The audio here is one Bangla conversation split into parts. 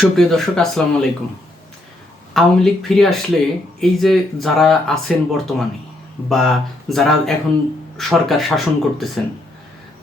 সুপ্রিয় দর্শক, আসসালামু আলাইকুম। আওয়ামী লীগ ফিরে আসলে এই যে যারা আছেন বর্তমানে বা যারা এখন সরকার শাসন করতেছেন,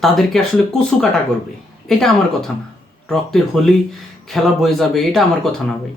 তাদেরকে আসলে কচু কাটা করবে, এটা আমার কথা না। রক্তের হোলি খেলা বয়ে যাবে, এটা আমার কথা না ভাই।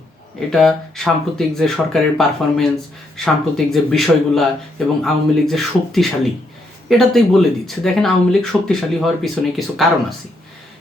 এটা সাম্প্রতিক যে সরকারের পারফরমেন্স সাম্প্রতিক যে বিষয়গুলা এবং আওয়ামী লীগ যে শক্তিশালী, এটাতেই বলে দিচ্ছে। দেখেন, আওয়ামী লীগ শক্তিশালী হওয়ার পিছনে কিছু কারণ আছে।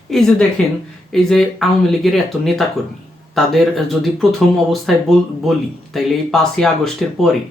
এই যে দেখেন, এই যে আওয়ামী লীগের এত নেতাকর্মী, তাদের যদি প্রথম অবস্থায় বল- তাইলে এই পাঁচই আগস্টের পরে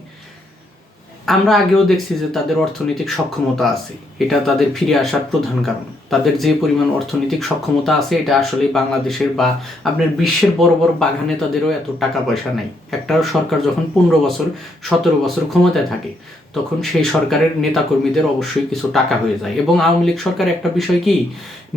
আমরা আগেও দেখছি যে তাদের অর্থনৈতিক সক্ষমতা আছে। এটা তাদের ফিরে আসার প্রধান কারণ। তাদের যে পরিমাণ অর্থনৈতিক সক্ষমতা আছে, এটা আসলে বাংলাদেশের বা আপনার বিশ্বের বড় বড় বাগানে তাদেরও এত টাকা পয়সা নাই। একটা সরকার যখন পনেরো বছর, সতেরো বছর ক্ষমতায় থাকে, তখন সেই সরকারের নেতাকর্মীদের অবশ্যই কিছু টাকা হয়ে যায়। এবং আওয়ামী লীগ সরকার একটা বিষয় কি?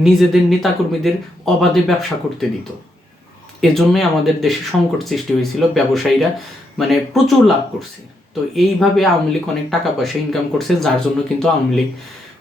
নিজেদের নেতাকর্মীদের অবাধে ব্যবসা করতে দিত। এজন্যই আমাদের দেশে সংকট সৃষ্টি হয়েছিল, ব্যবসায়ীরা মানে প্রচুর লাভ করছে। তো এইভাবে আওয়ামী লীগ অনেক টাকা পয়সা ইনকাম করছে, যার জন্য কিন্তু আওয়ামী লীগ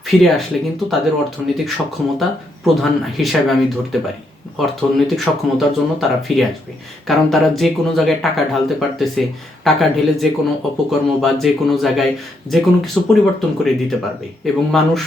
ফিরে আসলে কিন্তু তাদের অর্থনৈতিক সক্ষমতা প্রধান হিসাবে আমি ধরতে পারি। অর্থনৈতিক সক্ষমতার জন্য তারা ফিরে আসবে। কারণ তারা যে কোনো জায়গায় টাকা ঢালতে পারতেছে, টাকা ঢেলে যে কোনো অপকর্ম বা যে কোনো জায়গায় যে কোনো কিছু পরিবর্তন করে দিতে পারবে। এবং মানুষ,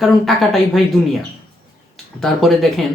কারণ টাকাটাই ভাই দুনিয়া। তারপরে দেখেন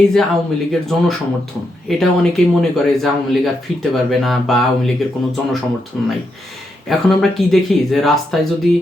এই যে আওয়ামী লীগের জনসমর্থন, এটা অনেকেই মনে করে যে আওয়ামী লীগ আর ফিরতে পারবে না বা আওয়ামী লীগের কোনো জনসমর্থন নাই। এখন আমরা কি দেখি? যে রাস্তায় যদি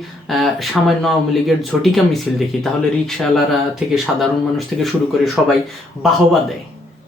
সামান্য আওয়ামী লীগের ঝটিকা মিছিল দেখি, তাহলে রিক্সাওয়ালারা থেকে, সাধারণ মানুষ থেকে শুরু করে সবাই বাহবা দেয়।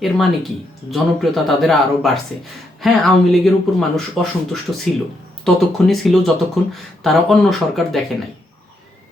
এর মানে কি? জনপ্রিয়তা তাদের আরও বাড়ছে। হ্যাঁ আওয়ামী লীগের উপর মানুষ অসন্তুষ্ট ছিল। ততক্ষণই ছিল, যতক্ষণ তারা অন্য সরকার দেখে নাই।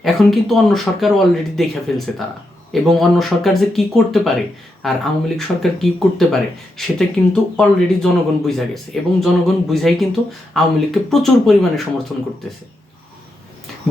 এখন কিন্তু অন্য সরকার অলরেডি দেখে ফেলছে তারা। এবং অন্য সরকার যে কি করতে পারে আর আওয়ামী লীগ সরকার কি করতে পারে, সেটা কিন্তু অলরেডি জনগণ বুঝা গেছে এবং জনগণ বুঝাই কিন্তু আওয়ামী লীগকে প্রচুর পরিমাণে সমর্থন করতেছে।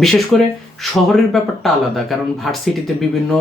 বিশেষ করে শহরের ব্যাপারটা আলাদা, কারণ ভার্সিটিতে বিভিন্ন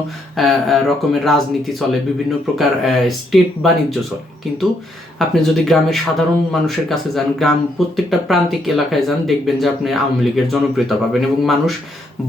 রকমের রাজনীতি চলে, বিভিন্ন প্রকার স্টেট বাণিজ্য চলে। কিন্তু আপনি যদি গ্রামের সাধারণ মানুষের কাছে যান, গ্রাম প্রত্যেকটা প্রান্তিক এলাকায় যান, দেখবেন যে আপনি আওয়ামী লীগের জনপ্রিয়তা পাবেন এবং মানুষ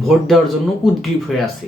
ভোট দেওয়ার জন্য উদ্গ্রীব হয়ে আছে।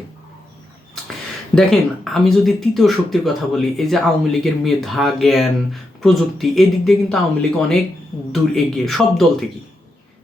দেখেন, আমি যদি তৃতীয় শক্তির কথা বলি, এই যে আওয়ামী লীগের মেধা, জ্ঞান, প্রযুক্তি, এই দিক দিয়ে কিন্তু আওয়ামী লীগ অনেক দূর এগিয়ে, সব দল থেকেই।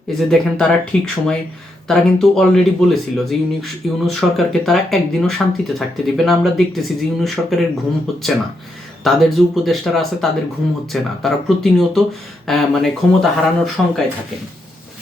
এই যে দেখেন, তারা ঠিক সময়ে, তারা কিন্তু অলরেডি বলেছিল যে ইউনিক ইউনুস সরকারকে তারা একদিনও শান্তিতে থাকতে দিবে না। আমরা দেখতেছি যে ইউনুস সরকারের ঘুম হচ্ছে না। তাদের যে উপদেষ্টারা আছে, তাদের ঘুম হচ্ছে না। তারা প্রতিনিয়ত মানে ক্ষমতা হারানোর শঙ্কায় থাকেন।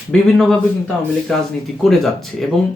বিভিন্নভাবে কিন্তু আওয়ামী লীগ রাজনীতি করে যাচ্ছে এবং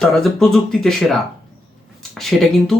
তারা যে প্রযুক্তিতে সেরা সেটা কিন্তু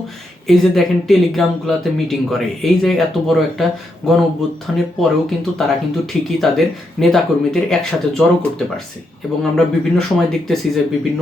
এই যে দেখেন টেলিগ্রামগুলোতে মিটিং করে, এই যে এত বড় একটা গণ অভ্যুত্থানের পরেও কিন্তু তারা কিন্তু ঠিকই তাদের নেতাকর্মীদের একসাথে জড়ো করতে পারছে। এবং আমরা বিভিন্ন সময় দেখতেছি যে বিভিন্ন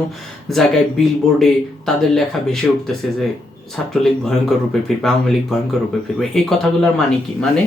জায়গায় বিল বোর্ডে তাদের লেখা ভেসে উঠতেছে যে ছাত্রলীগ ভয়ঙ্কর রূপে ফিরবে, আওয়ামী লীগ ভয়ঙ্কর রূপে ফিরবে। এই কথাগুলোর মানে কি? মানে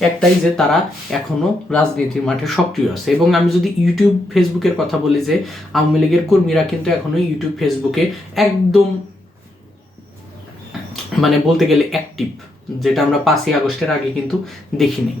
একটাই যে তারা এখনও রাজনীতির মাঠে সক্রিয় আছে। এবং আমি যদি ইউটিউব ফেসবুকের কথা বলি যে আওয়ামী লীগের কর্মীরা কিন্তু এখনও ইউটিউব ফেসবুকে একদম মানে বলতে গেলে অ্যাক্টিভ যেটা আমরা পাঁচই আগস্টের আগে কিন্তু দেখিনি।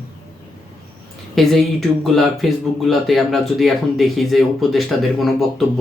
এই যে ইউটিউবগুলা ফেসবুকগুলাতে আমরা যদি এখন দেখি যে উপদেষ্টাদের কোনো বক্তব্য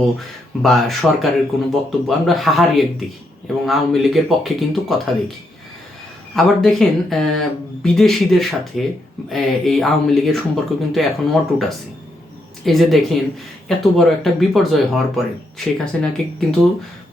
বা সরকারের কোনো বক্তব্য, আমরা হাহারিয়ে দেখি এবং আওয়ামী লীগের পক্ষে কিন্তু কথা দেখি। আবার দেখেন বিদেশিদের সাথে এই আওয়ামী লীগের সম্পর্ক কিন্তু এখন অটুট আছে। এই যে দেখেন, এত বড় একটা বিপর্যয় হওয়ার পরে শেখ হাসিনাকে কিন্তু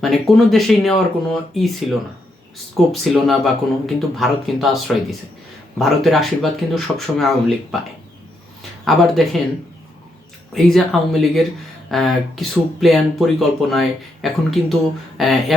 মানে কোনো দেশেই নেওয়ার কোনো ই ছিল না। স্কোপ ছিল না বা কোনো, কিন্তু ভারত কিন্তু আশ্রয় দিছে। ভারতের আশীর্বাদ কিন্তু সবসময় আওয়ামী লীগ পায়। আবার দেখেন, এই যে আওয়ামী লীগের কিছু প্ল্যান পরিকল্পনায় এখন কিন্তু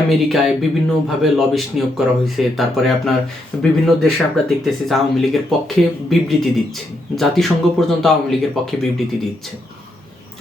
আমেরিকায় বিভিন্নভাবে লবিস্ট নিয়োগ করা হয়েছে। তারপরে আপনার বিভিন্ন দেশে আমরা দেখতেছি যে আওয়ামী লীগের পক্ষে বিবৃতি দিচ্ছে। জাতিসংঘ পর্যন্ত আওয়ামী লীগের পক্ষে বিবৃতি দিচ্ছে।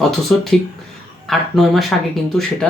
অথচ ঠিক আট, নয় মাস আগে কিন্তু সেটা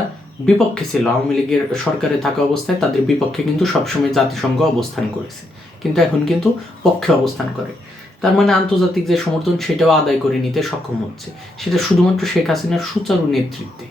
বিপক্ষে ছিল। আওয়ামী লীগের সরকারে থাকা অবস্থায় তাদের বিপক্ষে কিন্তু সবসময় জাতিসংঘ অবস্থান করেছে। কিন্তু এখন কিন্তু পক্ষে অবস্থান করে। তার মানে আন্তর্জাতিক যে সমর্থন, সেটাও আদায় করে নিতে সক্ষম হচ্ছে। সেটা শুধুমাত্র শেখ হাসিনার সুচারু নেতৃত্বে।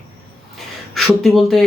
সত্যি বলতে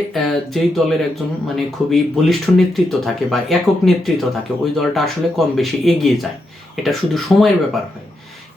যেই দলের একজন মানে খুবই বলিষ্ঠ নেতৃত্ব থাকে বা একক নেতৃত্ব থাকে, ওই দলটা আসলে কম বেশি এগিয়ে যায়। এটা শুধু সময়ের ব্যাপার হয়।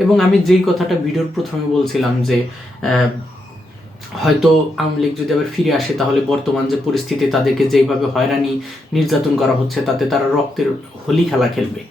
এবং আমি যেই কথাটা ভিডিওর প্রথমে বলছিলাম যে হয়তো আওয়ামী লীগ যদি আবার ফিরে আসে, তাহলে বর্তমান যে পরিস্থিতি, তাদেরকে যেইভাবে হয়রানি নির্যাতন করা হচ্ছে, তাতে তারা রক্তের হোলি খেলা খেলবে।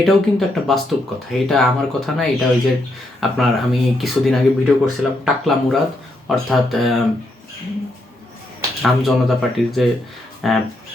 এটাও কিন্তু একটা বাস্তব কথা। এটা আমার কথা না, এটা ওই যে আপনার আমি কিছুদিন আগে ভিডিও করছিলাম, টাকলা মুরাদ, অর্থাৎ আম জনতা পার্টির যে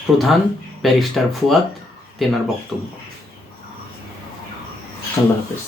প্রধান ব্যারিস্টার ফুয়াদ, তেনার বক্তব্য। আল্লাহ হাফেজ।